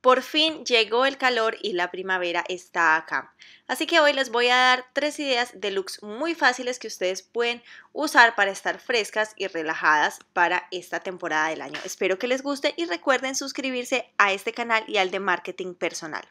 Por fin llegó el calor y la primavera está acá. Así que hoy les voy a dar tres ideas de looks muy fáciles que ustedes pueden usar para estar frescas y relajadas para esta temporada del año. Espero que les guste y recuerden suscribirse a este canal y al de marketing personal.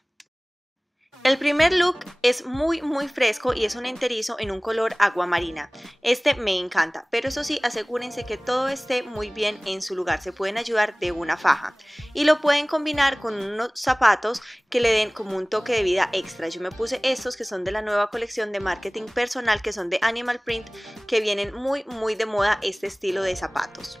El primer look es muy muy fresco y es un enterizo en un color agua marina. Este me encanta, pero eso sí, asegúrense que todo esté muy bien en su lugar. Se pueden ayudar de una faja y lo pueden combinar con unos zapatos que le den como un toque de vida extra. Yo me puse estos que son de la nueva colección de marketing personal que son de Animal Print que vienen muy muy de moda este estilo de zapatos.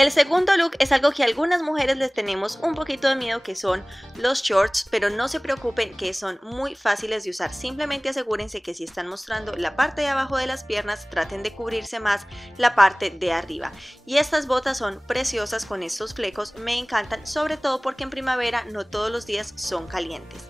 El segundo look es algo que algunas mujeres les tenemos un poquito de miedo que son los shorts, pero no se preocupen que son muy fáciles de usar. Simplemente asegúrense que si están mostrando la parte de abajo de las piernas, traten de cubrirse más la parte de arriba. Y estas botas son preciosas con estos flecos, me encantan, sobre todo porque en primavera no todos los días son calientes.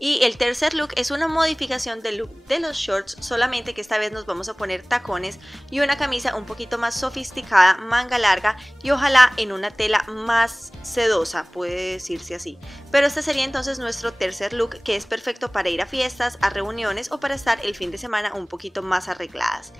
Y el tercer look es una modificación del look de los shorts, solamente que esta vez nos vamos a poner tacones y una camisa un poquito más sofisticada, manga larga y ojalá en una tela más sedosa, puede decirse así. Pero este sería entonces nuestro tercer look que es perfecto para ir a fiestas, a reuniones o para estar el fin de semana un poquito más arregladas.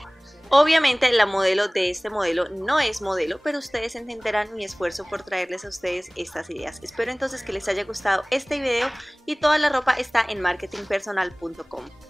Obviamente la modelo de este modelo no es modelo, pero ustedes entenderán mi esfuerzo por traerles a ustedes estas ideas. Espero entonces que les haya gustado este video y toda la ropa en marketingpersonal.com.